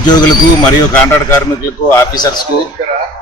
ఉద్యోగులకు మరియు కాంట్రాక్ట్ కార్మికులకు ఆఫీసర్స్కు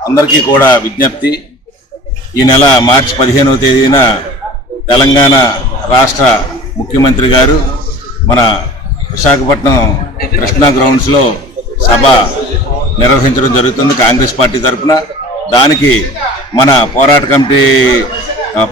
అందరికీ కూడా విజ్ఞప్తి. ఈ నెల మార్చి పదిహేనవ తేదీన తెలంగాణ రాష్ట్ర ముఖ్యమంత్రి గారు మన విశాఖపట్నం కృష్ణా గ్రౌండ్స్లో సభ నిర్వహించడం జరుగుతుంది కాంగ్రెస్ పార్టీ తరఫున దానికి మన పోరాట కమిటీ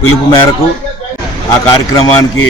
పిలుపు మేరకు ఆ కార్యక్రమానికి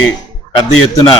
పెద్ద ఎత్తున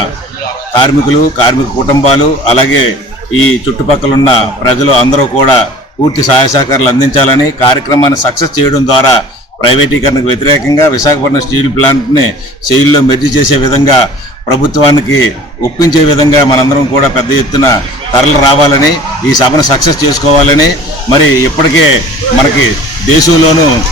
కార్మికులు కార్మిక కుటుంబాలు అలాగే ఈ చుట్టుపక్కల ఉన్న ప్రజలు అందరూ కూడా పూర్తి సహాయ సహకారాలు అందించాలని కార్యక్రమాన్ని సక్సెస్ చేయడం ద్వారా ప్రైవేటీకరణకు వ్యతిరేకంగా విశాఖపట్నం స్టీల్ ప్లాంట్ని సెయిల్లో మెర్జీ చేసే విధంగా ప్రభుత్వానికి ఒప్పించే విధంగా మనందరం కూడా పెద్ద ఎత్తున తరలి రావాలని ఈ సభను సక్సెస్ చేసుకోవాలని మరి ఇప్పటికే మనకి దేశంలోనూ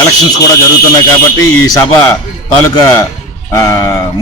ఎలక్షన్స్ కూడా జరుగుతున్నాయి కాబట్టి ఈ సభ తాలూకా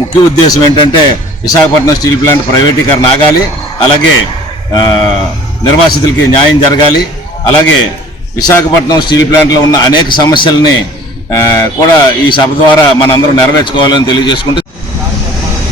ముఖ్య ఉద్దేశం ఏంటంటే విశాఖపట్నం స్టీల్ ప్లాంట్ ప్రైవేటీకరణ ఆగాలి. అలాగే నిర్వాసితులకి న్యాయం జరగాలి. అలాగే విశాఖపట్నం స్టీల్ ప్లాంట్లో ఉన్న అనేక సమస్యల్ని కూడా ఈ సభ ద్వారా మనందరం నెరవేర్చుకోవాలని తెలియజేసుకుంటూ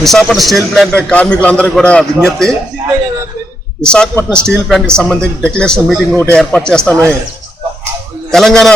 విశాఖపట్నం స్టీల్ ప్లాంట్ కార్మికులందరూ కూడా విజ్ఞప్తి. విశాఖపట్నం స్టీల్ ప్లాంట్కి సంబంధించి డిక్లరేషన్ మీటింగ్ ఒకటి ఏర్పాటు చేస్తామని తెలంగాణ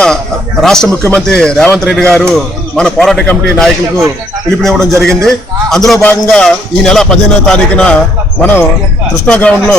రాష్ట్ర ముఖ్యమంత్రి రేవంత్ రెడ్డి గారు మన పోరాట కమిటీ నాయకులకు పిలుపునివ్వడం జరిగింది. అందులో భాగంగా ఈ నెల పదిహేనవ తారీఖున మనం కృష్ణా గ్రౌండ్లో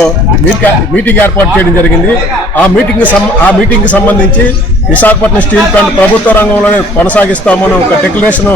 మీటింగ్ ఏర్పాటు చేయడం జరిగింది. ఆ మీటింగ్ ఆ మీటింగ్కి సంబంధించి విశాఖపట్నం స్టీల్ ప్లాంట్ ప్రభుత్వ రంగంలోనే కొనసాగిస్తామని ఒక డిక్లరేషన్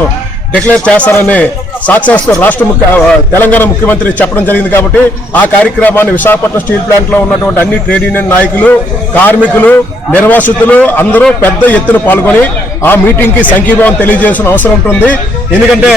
డిక్లేర్ చేస్తారని సాక్షాత్తు రాష్ట్ర ముఖ్య తెలంగాణ ముఖ్యమంత్రి చెప్పడం జరిగింది కాబట్టి ఆ కార్యక్రమాన్ని విశాఖపట్నం స్టీల్ ప్లాంట్లో ఉన్నటువంటి అన్ని ట్రేడ్ యూనియన్ నాయకులు కార్మికులు నిర్వాసితులు అందరూ పెద్ద ఎత్తున పాల్గొని ఆ మీటింగ్కి సంఘీభావం తెలియజేసిన అవసరం ఉంటుంది. ఎందుకంటే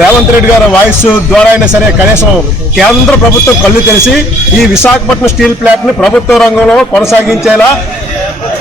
రేవంత్ రెడ్డి గారి వాయిస్ ద్వారా అయినా సరే కనీసం కేంద్ర ప్రభుత్వం కళ్ళు తెలిసి ఈ విశాఖపట్నం స్టీల్ ప్లాంట్ని ప్రభుత్వ రంగంలో కొనసాగించేలా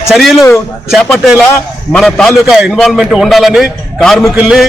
చర్యలు చేపట్టేలా మన తాలూకా ఇన్వాల్వ్మెంట్ ఉండాలని కార్మికుల్ని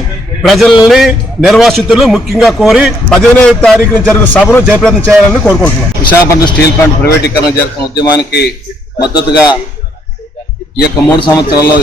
ప్రజల్ని నిర్వాసితులు ముఖ్యంగా కోరి పదిహేనవ తారీఖున జరిగిన సభను జయప్రదం చేయాలని కోరుకుంటున్నాం. విశాఖపట్నం స్టీల్ ప్లాంట్ ప్రైవేటీకరణ జరుగుతున్న ఉద్యమానికి మద్దతుగా ఈ యొక్క మూడు సంవత్సరాల్లో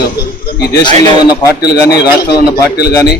ఈ దేశంలో ఉన్న పార్టీలు కానీ రాష్ట్రంలో ఉన్న పార్టీలు కానీ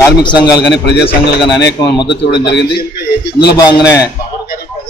కార్మిక సంఘాలు కానీ ప్రజా సంఘాలు కానీ అనేక మద్దతు ఇవ్వడం జరిగింది. అందులో భాగంగానే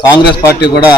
కాంగ్రెస్ పార్టీ కూడా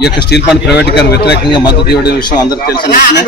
ఈ యొక్క స్టీల్ ప్లాంట్ ప్రైవేటీకరణ వ్యతిరేకంగా మద్దతు ఇవ్వడం విషయం అందరికీ తెలిసిన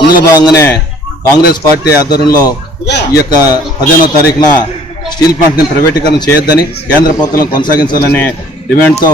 అందులో భాగంగానే కాంగ్రెస్ పార్టీ ఆధ్వర్యంలో ఈ యొక్క పదిహేనో తారీఖున స్టీల్ ప్లాంట్ని ప్రైవేటీకరణ చేయొద్దని కేంద్ర ప్రభుత్వం కొనసాగించాలనే డిమాండ్తో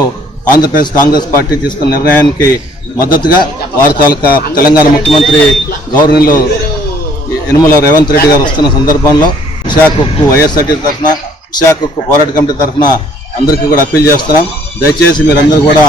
ఆంధ్రప్రదేశ్ కాంగ్రెస్ పార్టీ తీసుకున్న నిర్ణయానికి మద్దతుగా వారి తాలూకా తెలంగాణ ముఖ్యమంత్రి గవర్నర్లు యనుమల రేవంత్ రెడ్డి గారు వస్తున్న సందర్భంలో విశాఖకు వైఎస్ఆర్టీ తరఫున విశాఖకు పోరాట కమిటీ తరఫున అందరికీ కూడా అప్పీల్ చేస్తున్నాం. దయచేసి మీరందరూ కూడా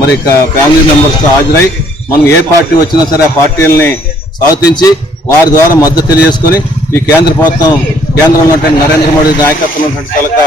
మరి ఫ్యామిలీ మెంబర్స్తో హాజరై మనం ఏ పార్టీ వచ్చినా సరే ఆ పార్టీలని స్వాగతించి వారి ద్వారా మద్దతు తెలియజేసుకుని ఈ కేంద్ర ప్రభుత్వం కేంద్రంలో ఉన్నటువంటి నరేంద్ర మోడీ నాయకత్వంలో ఉన్నటువంటి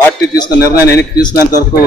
పార్టీ తీసుకున్న నిర్ణయాన్ని వెనక్కి తీసుకునేంత వరకు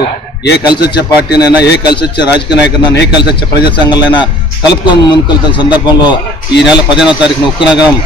ఏ కలిసి వచ్చే పార్టీనైనా ఏ కలిసి వచ్చే రాజకీయ నాయకులైనా ఏ కలిసి వచ్చే ప్రజా సంఘాలైనా కలుపుకొని ముందుకెళ్తున్న సందర్భంలో ఈ నెల పదిహేనవ తారీఖున ఉక్కునగరం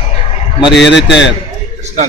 మరి ఏదైతే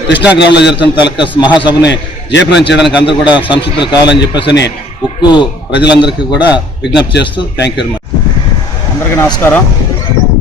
కృష్ణా గ్రౌండ్లో జరుగుతున్న తాలూకా మహాసభని జయప్రదం చేయడానికి అందరూ కూడా సంసిద్ధులు కావాలని చెప్పేసి ఉక్కు ప్రజలందరికీ కూడా విజ్ఞప్తి చేస్తూ థ్యాంక్ యూ వెరీ మచ్ అందరికీ నమస్కారం.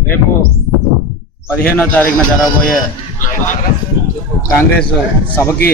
రేపు పదిహేనో తారీఖున జరగబోయే కాంగ్రెస్ సభకి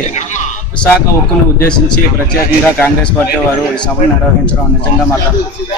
విశాఖ ఉక్కును ఉద్దేశించి ప్రత్యేకంగా కాంగ్రెస్ పార్టీ వారు ఈ సభను నిర్వహించడం నిజంగా మా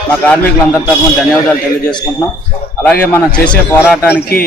మా కార్మికులందరి తరఫున ధన్యవాదాలు తెలియజేసుకుంటున్నాం. అలాగే మనం చేసే పోరాటానికి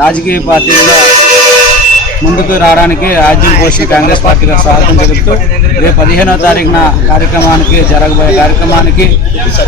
రాజకీయ పార్టీల్లో ముందుకు రావడానికి రాజ్యం పోషి కాంగ్రెస్ పార్టీగా స్వాగతం తెలుపుతూ రేపు పదిహేనో తారీఖున కార్యక్రమానికి జరగబోయే కార్యక్రమానికి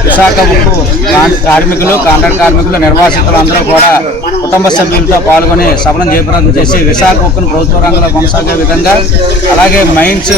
విశాఖ ఉక్కు కాన్- కార్మికులు కాంట్రాక్ట్ కార్మికులు నిర్వాసితులు అందరూ కూడా కుటుంబ సభ్యులతో పాల్గొని సభను జయప్రదం చేసి విశాఖ ఉక్కును ప్రభుత్వ రంగంలో కొనసాగే విధంగా అలాగే మైన్స్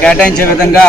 కేటాయించే విధంగా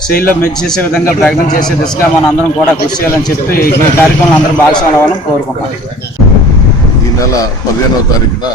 స్త్రీల్లో మెచ్చేసే విధంగా ప్రకటన చేసే దిశగా మన అందరం కూడా కృషి చేయాలని చెప్పి ఈ కార్యక్రమంలో అందరూ భాగస్వామ్యం అవ్వాలని కోరుకుంటున్నాం. ఈ నెల పదిహేనవ తారీఖున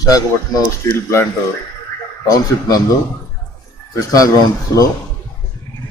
విశాఖపట్నం స్టీల్ ప్లాంట్ టౌన్షిప్ నందు కృష్ణా గ్రౌండ్స్లో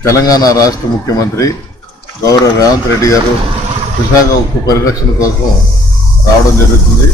తెలంగాణ రాష్ట్ర ముఖ్యమంత్రి గౌరవ రేవంత్ రెడ్డి గారు విశాఖ ఉక్కు పరిరక్షణ కోసం రావడం జరుగుతుంది.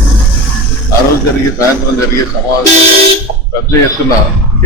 ఆ రోజు జరిగే సాయంత్రం జరిగే సమావేశంలో పెద్ద ఎత్తున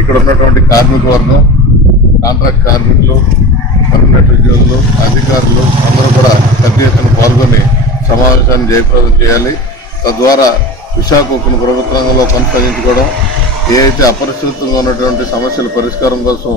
ఇక్కడ ఉన్నటువంటి కార్మిక వర్గం కాంట్రాక్ట్ కార్మికులు పర్మనెంట్ ఉద్యోగులు అధికారులు అందరూ కూడా పెద్ద ఎత్తున పాల్గొని సమావేశాన్ని జయప్రదం చేయాలి. తద్వారా విశాఖ ఉక్కును ప్రభుత్వ రంగంలో కొనసాగించుకోవడం ఏ అయితే ఉన్నటువంటి సమస్యల పరిష్కారం కోసం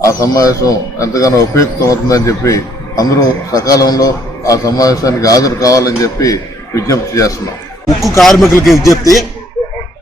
ఆ సమావేశం ఎంతగానో ఉపయుక్తం అవుతుందని చెప్పి అందరూ సకాలంలో ఆ సమావేశానికి హాజరు కావాలని చెప్పి విజ్ఞప్తి చేస్తున్నాం. ఉక్కు కార్మికులకి విజ్ఞప్తి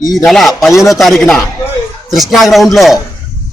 ఈ నెల పదిహేనో తారీఖున కృష్ణా గ్రౌండ్లో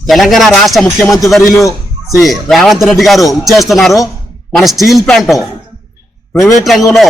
తెలంగాణ రాష్ట్ర ముఖ్యమంత్రి వర్యులు శ్రీ రేవంత్ రెడ్డి గారు ఇచ్చేస్తున్నారు మన స్టీల్ ప్లాంట్ ప్రైవేట్ రంగంలో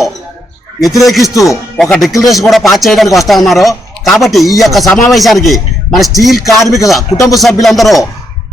వ్యతిరేకిస్తూ ఒక డిక్లరేషన్ కూడా పాస్ చేయడానికి వస్తా ఉన్నారు. కాబట్టి ఈ యొక్క సమావేశానికి మన స్టీల్ కార్మిక కుటుంబ సభ్యులందరూ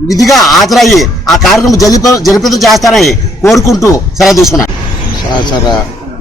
విధిగా హాజరయ్యి ఆ కార్యక్రమం జరిప జరిపితం చేస్తారని కోరుకుంటూ సెలవు తీసుకున్నాను. సహచర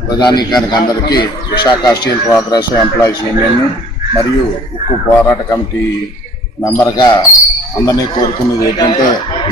ప్రధానికానికి అందరికీ Visakha steel progress employees union మరియు ఉక్కు పోరాట కమిటీ మెంబర్గా అందరినీ కోరుకునేది ఏంటంటే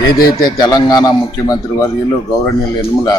ఏదైతే తెలంగాణ ముఖ్యమంత్రి వర్యులు గౌరవనీయులు యనుమల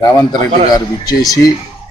రేవంత్ రెడ్డి గారు విచ్చేసి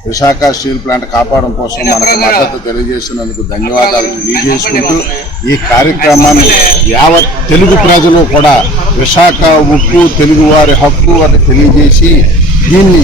విశాఖ స్టీల్ ప్లాంట్ కాపాడడం కోసం మనకు మద్దతు తెలియజేసినందుకు ధన్యవాదాలు తెలియజేసుకుంటూ ఈ కార్యక్రమాన్ని యావత్ తెలుగు ప్రజలు కూడా విశాఖ ఉక్కు తెలుగువారి హక్కు అని తెలియజేసి దీన్ని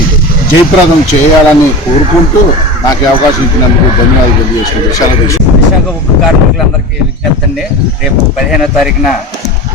జయప్రదం చేయాలని కోరుకుంటూ నాకు అవకాశం ఇచ్చినందుకు ధన్యవాదాలు తెలియజేసుకుంటూ తీసుకుంటున్నాను. విశాఖ ఉక్కు కార్మికులందరికీ విజ్ఞప్తి అండి రేపు పదిహేనో తారీఖున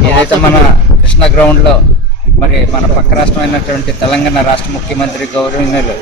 ఏదైతే మన కృష్ణ గ్రౌండ్లో మరి మన పక్క రాష్ట్రం అయినటువంటి తెలంగాణ రాష్ట్ర ముఖ్యమంత్రి గౌరవనీయులు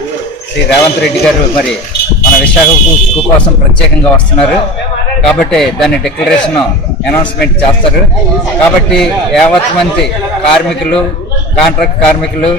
శ్రీ రేవంత్ రెడ్డి గారు మరి మన విశాఖ కోసం ప్రత్యేకంగా వస్తున్నారు. కాబట్టి దాన్ని డిక్లరేషన్ అనౌన్స్మెంట్ చేస్తారు. కాబట్టి యావత్ మంది కార్మికులు కాంట్రాక్ట్ కార్మికులు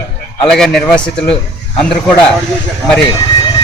అలాగే నిర్వాసితులు అందరూ కూడా మరి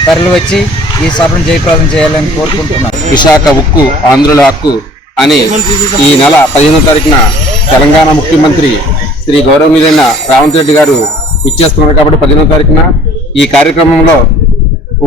తరలి వచ్చి ఈ సభను జయప్రదం చేయాలని కోరుకుంటున్నారు. విశాఖ ఉక్కు ఆంధ్రుల హక్కు అని ఈ నెల పదిహేనో తారీఖున తెలంగాణ ముఖ్యమంత్రి శ్రీ గౌరవనీయులైన రేవంత్ రెడ్డి గారు ఇచ్చేస్తున్నారు కాబట్టి పదిహేనో తారీఖున ఈ కార్యక్రమంలో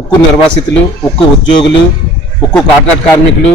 ఉక్కు నిర్వాసితులు ఉక్కు ఉద్యోగులు ఉక్కు కాంట్రాక్ట్ కార్మికులు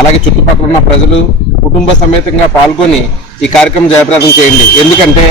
అలాగే చుట్టుపక్కల ఉన్న ప్రజలు కుటుంబ సమేతంగా పాల్గొని ఈ కార్యక్రమం జయప్రదం చేయండి. ఎందుకంటే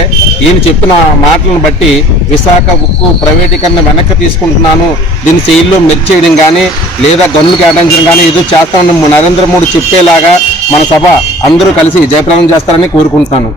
ఈయన చెప్పిన మాటలను బట్టి విశాఖ ఉక్కు ప్రైవేటీకరణ వెనక్కి తీసుకుంటున్నాను. దీన్ని సెయిల్లో మెర్చేయడం కానీ లేదా గన్ను కేటాయించడం కానీ ఏదో చేస్తామని నరేంద్ర మోడీ చెప్పేలాగా మన సభ అందరూ కలిసి జయప్రదం చేస్తారని కోరుకుంటున్నాను.